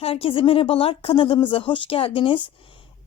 Herkese merhabalar. Kanalımıza hoş geldiniz.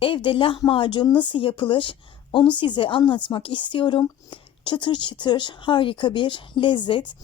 Evde lahmacun nasıl yapılır? Onu size anlatmak istiyorum. Çıtır çıtır harika bir lezzet.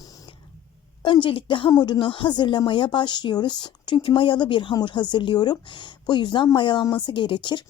Öncelikle hamurunu hazırlamaya başlıyoruz. Çünkü mayalı bir hamur hazırlıyorum. Bu yüzden mayalanması gerekir.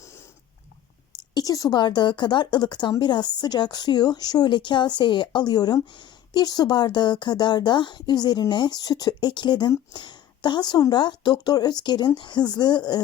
2 su bardağı kadar ılıktan biraz sıcak suyu şöyle kaseye alıyorum. 1 su bardağı kadar da üzerine sütü ekledim. Daha sonra Doktor Özger'in hızlı e,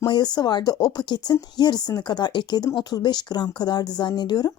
mayası vardı. O paketin yarısını kadar ekledim. 35 gram kadardı zannediyorum.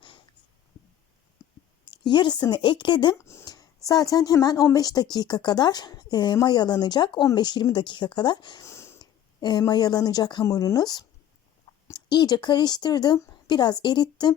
Yarısını ekledim. Zaten hemen 15 dakika kadar e, mayalanacak. 15-20 dakika kadar e, mayalanacak hamurunuz. İyice karıştırdım. Biraz erittim.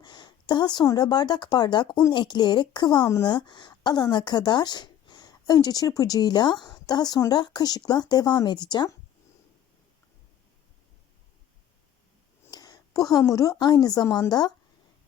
Daha sonra bardak bardak un ekleyerek kıvamını alana kadar önce çırpıcıyla daha sonra kaşıkla devam edeceğim. Bu hamuru aynı zamanda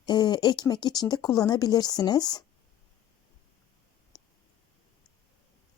e, ekmek için de kullanabilirsiniz.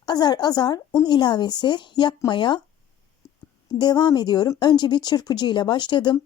Azar azar un ilavesi yapmaya devam ediyorum. Önce bir çırpıcıyla başladım.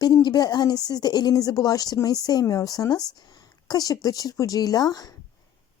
Benim gibi hani siz de elinizi bulaştırmayı sevmiyorsanız kaşıkla çırpıcıyla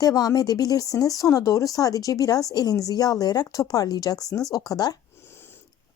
devam edebilirsiniz. Sona doğru sadece biraz elinizi yağlayarak toparlayacaksınız. O kadar.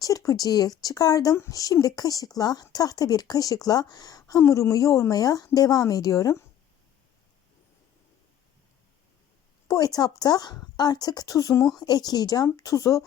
Çırpıcıyı çıkardım. Şimdi kaşıkla, tahta bir kaşıkla hamurumu yoğurmaya devam ediyorum. Bu etapta artık tuzumu ekleyeceğim. Tuzu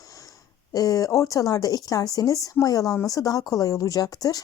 e, ortalarda eklerseniz mayalanması daha kolay olacaktır.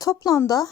Toplamda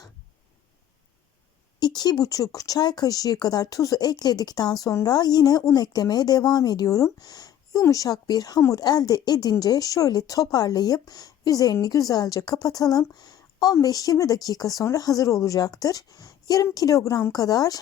2,5 çay kaşığı kadar tuzu ekledikten sonra yine un eklemeye devam ediyorum. Yumuşak bir hamur elde edince şöyle toparlayıp üzerini güzelce kapatalım. 15-20 dakika sonra hazır olacaktır. Yarım kilogram kadar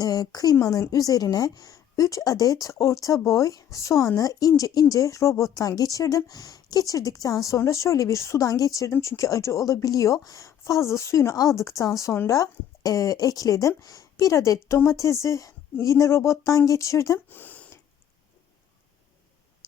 e, kıymanın üzerine 3 adet orta boy soğanı ince ince robottan geçirdim. Geçirdikten sonra şöyle bir sudan geçirdim çünkü acı olabiliyor. Fazla suyunu aldıktan sonra e, ekledim. Bir adet domatesi yine robottan geçirdim.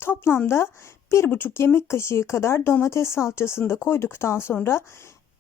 Toplamda bir buçuk yemek kaşığı kadar domates salçasını da koyduktan sonra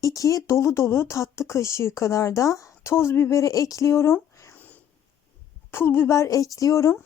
iki dolu dolu tatlı kaşığı kadar da toz biberi ekliyorum. Pul biber ekliyorum.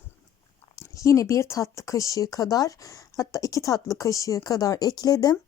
Yine bir tatlı kaşığı kadar hatta iki tatlı kaşığı kadar ekledim.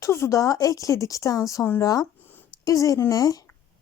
Tuzu da ekledikten sonra üzerine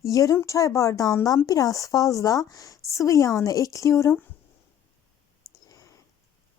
yarım çay bardağından biraz fazla sıvı yağını ekliyorum.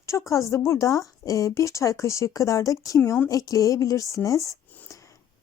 Çok az da burada e, bir çay kaşığı kadar da kimyon ekleyebilirsiniz.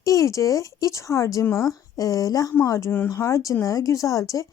İyice iç harcımı, e, lahmacunun harcını güzelce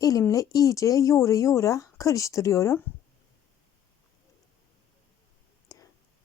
elimle iyice yoğura yoğura karıştırıyorum.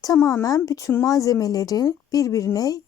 Tamamen bütün malzemeleri birbirine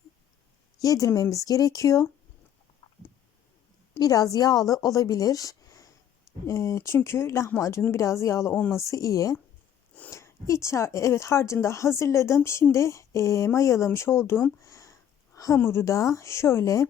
yedirmemiz gerekiyor. Biraz yağlı olabilir. E, çünkü lahmacunun biraz yağlı olması iyi. İç, evet harcını da hazırladım. Şimdi e, mayalamış olduğum hamuru da şöyle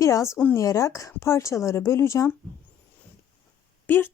biraz unlayarak parçalara böleceğim. Bir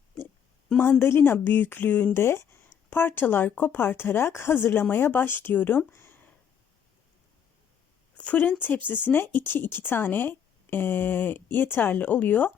mandalina büyüklüğünde parçalar kopartarak hazırlamaya başlıyorum. Fırın tepsisine 2-2 tane e, yeterli oluyor.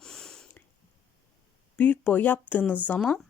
Büyük boy yaptığınız zaman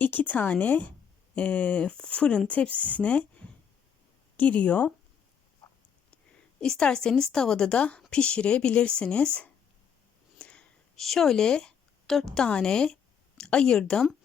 2 tane e, fırın tepsisine giriyor. İsterseniz tavada da pişirebilirsiniz. Şöyle 4 tane ayırdım.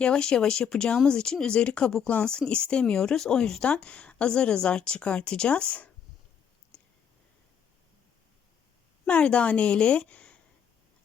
Yavaş yavaş yapacağımız için üzeri kabuklansın istemiyoruz. O yüzden azar azar çıkartacağız. Merdane ile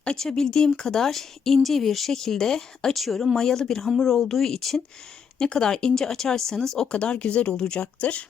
açabildiğim kadar ince bir şekilde açıyorum. Mayalı bir hamur olduğu için ne kadar ince açarsanız o kadar güzel olacaktır.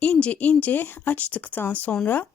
İnce ince açtıktan sonra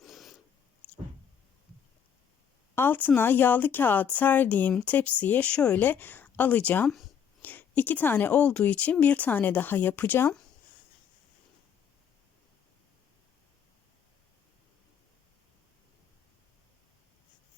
altına yağlı kağıt serdiğim tepsiye şöyle alacağım. İki tane olduğu için bir tane daha yapacağım.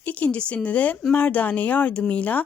İkincisinde de merdane yardımıyla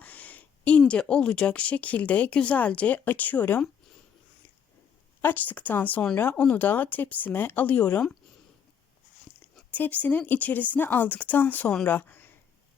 ince olacak şekilde güzelce açıyorum. Açtıktan sonra onu da tepsime alıyorum. Tepsinin içerisine aldıktan sonra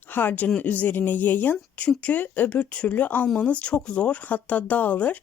harcının üzerine yayın. Çünkü öbür türlü almanız çok zor hatta dağılır.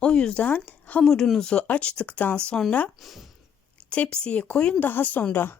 O yüzden hamurunuzu açtıktan sonra tepsiye koyun daha sonra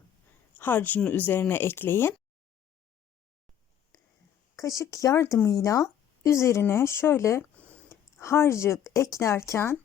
harcını üzerine ekleyin. Kaşık yardımıyla üzerine şöyle harcı eklerken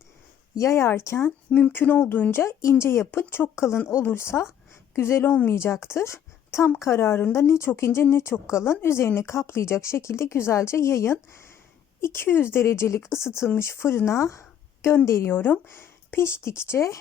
yayarken mümkün olduğunca ince yapın. Çok kalın olursa güzel olmayacaktır. Tam kararında ne çok ince ne çok kalın üzerine kaplayacak şekilde güzelce yayın. 200 derecelik ısıtılmış fırına gönderiyorum. Piştikçe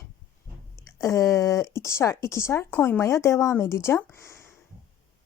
e, ikişer ikişer koymaya devam edeceğim.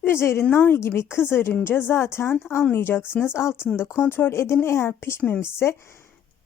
Üzeri nar gibi kızarınca zaten anlayacaksınız. Altını da kontrol edin. Eğer pişmemişse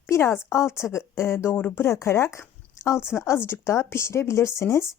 biraz alta e, doğru bırakarak altını azıcık daha pişirebilirsiniz.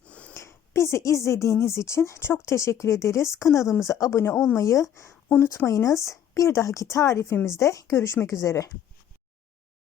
Bizi izlediğiniz için çok teşekkür ederiz. Kanalımıza abone olmayı unutmayınız. Bir dahaki tarifimizde görüşmek üzere.